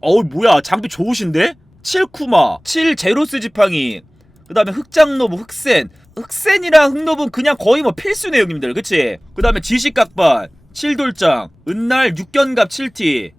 어우 뭐야 장비 좋으신데? 7쿠마 7 제로스 지팡이 그 다음에 흑장노브 흑센 흑센이랑 흑노브는 그냥 거의 뭐 필수네 형님들 그치? 그 다음에 지식각반 7돌장 은날 6견갑 7티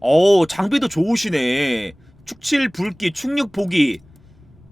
어우 장비도 좋으시네 축칠 불기 축육 보기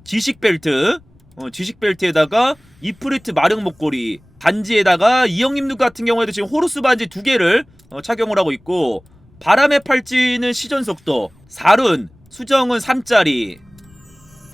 지식벨트 어, 지식벨트에다가 이프리트 마력 목걸이 반지에다가 이 형님들 같은 경우에도 지금 호루스 반지 두 개를 어, 착용을 하고 있고 바람의 팔찌는 시전 속도 사룬 수정은 3짜리.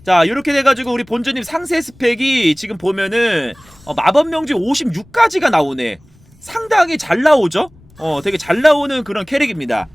자 이렇게 돼가지고 우리 본주님 상세 스펙이 지금 보면은 어, 마법 명지 56까지가 나오네. 상당히 잘 나오죠? 어 되게 잘 나오는 그런 캐릭입니다.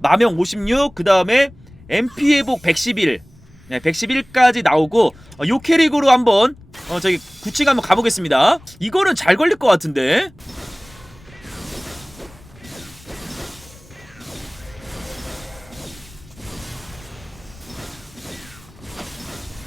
마명 56 그 다음에 MP 회복 111 네, 111까지 나오고 어, 요 캐릭으로 한번 어 저기 구치가 한번 가보겠습니다. 이거는 잘 걸릴 것 같은데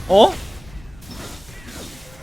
어?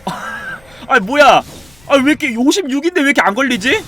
아 뭐야 아왜 이렇게 56인데 왜 이렇게 안 걸리지?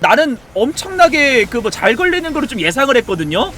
나는 엄청나게 그 뭐 잘 걸리는 거를 좀 예상을 했거든요.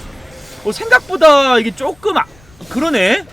어, 생각보다 이게 조금 아, 그러네.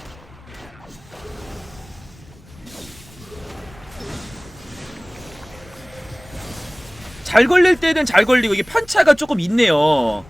잘 걸릴 때는 잘 걸리고 이게 편차가 조금 있네요.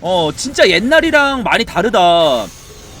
어, 진짜 옛날이랑 많이 다르다.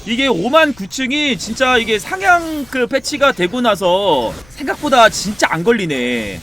이게 5만 9층이 진짜 이게 상향 그 패치가 되고 나서 생각보다 진짜 안 걸리네.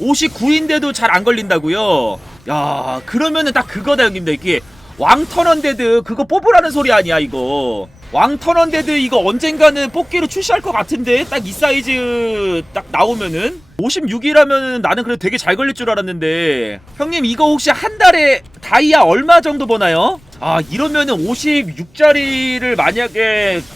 59인데도 잘 안 걸린다고요? 야, 그러면은 딱 그거다 형님들. 이게 왕턴언데드 그거 뽑으라는 소리 아니야 이거. 왕턴언데드 이거 언젠가는 뽑기로 출시할 것 같은데 딱 이 사이즈 딱 나오면은 56이라면 나는 그래도 되게 잘 걸릴 줄 알았는데 형님 이거 혹시 한 달에 다이아 얼마 정도 버나요? 아 이러면은 56짜리를 만약에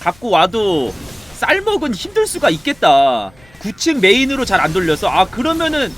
갖고 와도 쌀먹은 힘들 수가 있겠다 9층 메인으로 잘 안 돌려서 아 그러면은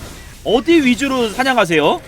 어디 위주로 사냥하세요?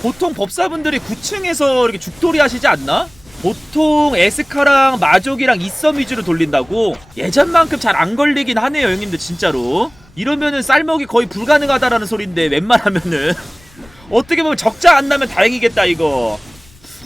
보통 법사분들이 9층에서 이렇게 죽돌이 하시지 않나? 보통 에스카랑 마족이랑 이썸 위주로 돌린다고? 예전만큼 잘 안 걸리긴 하네요 형님들 진짜로 이러면은 쌀먹이 거의 불가능하다라는 소린데 웬만하면은. 어떻게 보면 적자 안 나면 다행이겠다 이거.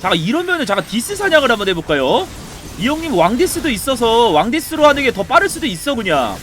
잠깐 이러면은 잠깐 디스 사냥을 한번 해볼까요? 이 형님 왕디스도 있어서 왕디스로 하는 게 더 빠를 수도 있어 그냥.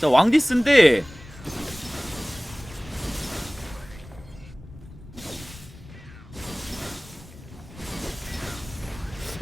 자 왕디스인데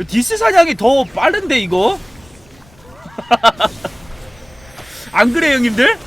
디스 사냥이 더 빠른데 이거? 안 그래 형님들?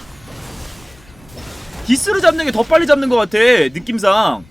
디스로 잡는 게 더 빨리 잡는 것 같아 느낌상.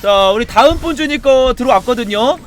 자 우리 다음 본주님 거 들어왔거든요.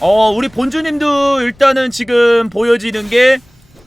어 우리 본주님도 일단은 지금 보여지는 게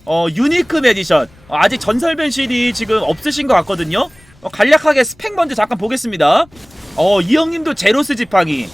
어, 유니크 에디션. 어, 아직 전설 변신이 지금 없으신 것 같거든요. 어, 간략하게 스펙 먼저 잠깐 보겠습니다. 어, 이 형님도 제로스 지팡이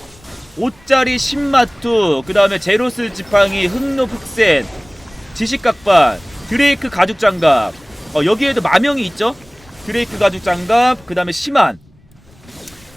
5짜리 신마투 그 다음에 제로스 지팡이 흑노 흑센 지식각반 드레이크 가죽 장갑. 어, 여기에도 마명이 있죠? 드레이크 가죽 장갑 그 다음에 심한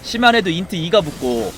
심한에도 인트 2가 붙고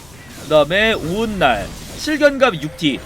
그 다음에 우은날 실견갑 6T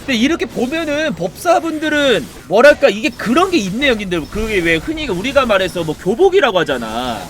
근데 이렇게 보면은 법사분들은 뭐랄까 이게 그런 게 있네 형님들. 그게 왜 흔히 우리가 말해서 뭐 교복이라고 하잖아.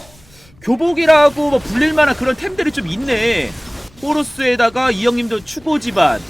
교복이라고 뭐 불릴만한 그런 템들이 좀 있네 호루스에다가 이 형님도 추고 집안.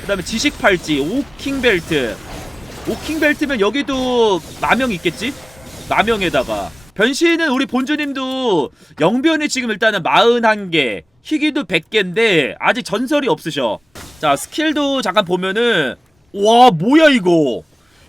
그 다음에 지식 팔찌 오킹 벨트. 오킹 벨트면 여기도 마명 있겠지? 마명에다가. 변신은 우리 본주님도 영변이 지금 일단은 41개 희귀도 100개인데 아직 전설이 없으셔. 자 스킬도 잠깐 보면은 와 뭐야 이거?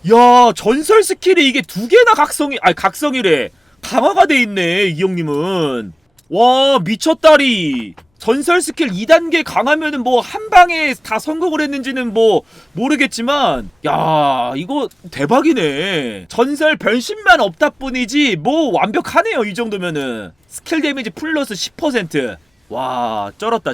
야 전설 스킬이 이게 두 개나 각성이 아니 각성이래. 강화가 돼 있네 이 형님은. 와 미쳤다리 전설 스킬 2단계 강하면은 뭐 한 방에 다 성공을 했는지는 뭐 모르겠지만 야 이거 대박이네. 전설 변신만 없다 뿐이지 뭐 완벽하네요 이 정도면은. 스킬 데미지 플러스 10%와 쩔었다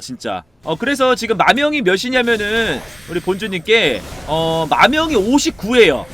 진짜. 어 그래서 지금 마명이 몇이냐면은 우리 본주님께 어 마명이 59예요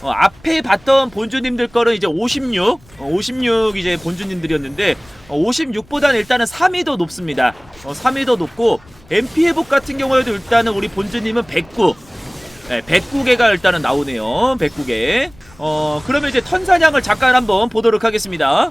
어, 앞에 봤던 본주님들 거는 이제 56, 어, 56 이제 본주님들이었는데 어, 56보다는 일단은 3이 더 높습니다. 어, 3이 더 높고 MP 회복 같은 경우에도 일단은 우리 본주님은 109. 네, 109개가 일단은 나오네요. 109개. 어, 그러면 이제 턴사냥을 잠깐 한번 보도록 하겠습니다.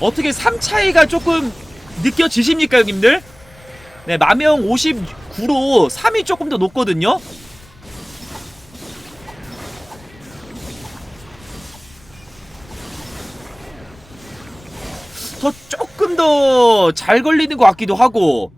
어떻게 3차이가 조금 느껴지십니까, 형님들? 네, 마명 59로 3이 조금 더 높거든요. 더 조금 더 잘 걸리는 것 같기도 하고.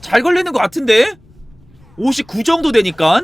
잘 걸리는 것 같은데? 59 정도 되니까.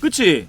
그치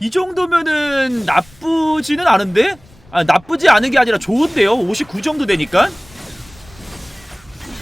이 정도면은 나쁘지는 않은데 아 나쁘지 않은 게 아니라 좋은데요 59 정도 되니까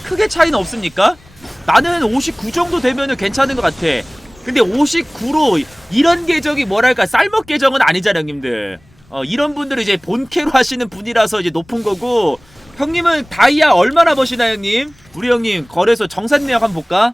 크게 차이는 없습니까? 나는 59 정도 되면은 괜찮은 것 같아. 근데 59로 이런 계정이 뭐랄까 쌀먹 계정은 아니잖아, 형님들. 어, 이런 분들은 이제 본캐로 하시는 분이라서 이제 높은 거고 형님은 다이아 얼마나 버시나 형님? 우리 형님 거래소 정산 내역 한번 볼까?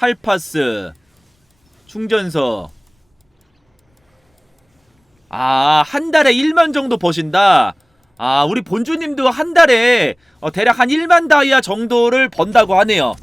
할파스 충전소 아, 한 달에 1만 정도 버신다. 아, 우리 본주님도 한 달에 어, 대략 한 1만 다이아 정도를 번다고 하네요.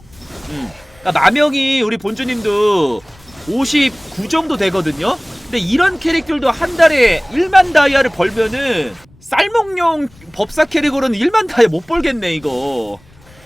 음. 그러니까 마명이 우리 본주님도 59 정도 되거든요. 근데 이런 캐릭들도 한 달에 1만 다이아를 벌면은 쌀먹용 법사 캐릭으로는 1만 다이아 못 벌겠네, 이거.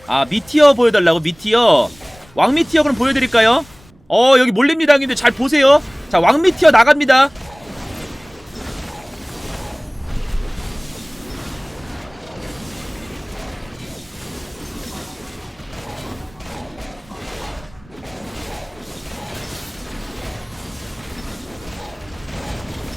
아, 미티어 보여달라고? 미티어. 왕미 티어 그럼 보여드릴까요? 어, 여기 몰립니다, 형님들. 잘 보세요. 자, 왕미 티어 나갑니다.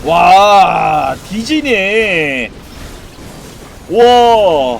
와 뒤지네 와.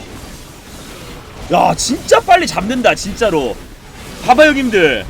야 진짜 빨리 잡는다 진짜로 봐봐 형님들.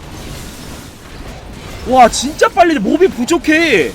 와 진짜 빨리 몹이 부족해.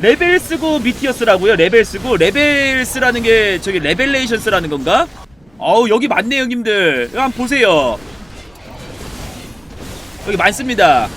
레벨 쓰고 미티어스라고요? 레벨 쓰고? 레벨 쓰라는 게 저기 레벨레이션 쓰라는 건가? 어우 여기 많네 형님들. 한번 보세요. 여기 많습니다.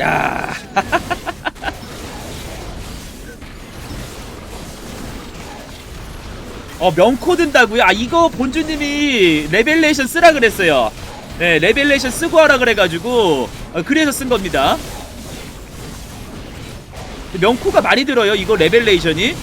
야. 어, 명코 든다고요? 아, 이거 본주님이 레벨레이션 쓰라 그랬어요. 네, 레벨레이션 쓰고 하라 그래가지고, 어, 그래서 쓴 겁니다. 명코가 많이 들어요 이거 레벨레이션이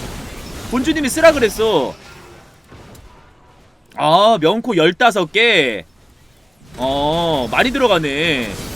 본주님이 쓰라 그랬어 아 명코 15개 어 많이 들어가네 이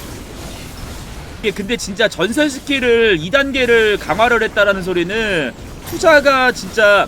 게 근데 진짜 전설 스킬을 2단계를 강화를 했다라는 소리는 투자가 진짜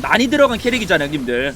많이 들어간 캐릭이잖아요 형님들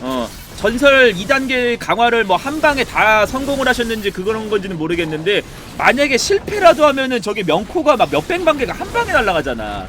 어 전설 2단계 강화를 뭐 한 방에 다 성공을 하셨는지 그런 건지는 모르겠는데 만약에 실패라도 하면은 저게 명코가 막 몇백만 개가 한 방에 날아가잖아.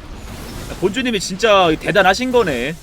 본주님이 진짜 대단하신 거네.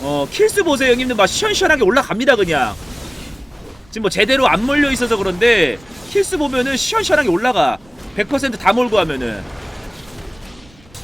어 킬수 보세요 형님들 막 시원시원하게 올라갑니다 그냥. 지금 뭐 제대로 안 몰려 있어서 그런데 킬수 보면은 시원시원하게 올라가. 100%다 몰고 하면은.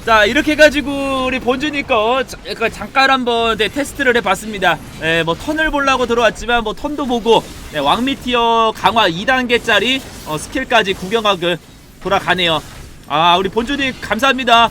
자 이렇게 해가지고 우리 거 자- 약간 잠깐 한번 네, 테스트를 해봤습니다 네, 뭐 턴을 보려고 들어왔지만 뭐 턴도 보고 네, 왕미티어 강화 2단계짜리 어, 스킬까지 구경하고 돌아가네요 아 우리 본주님 감사합니다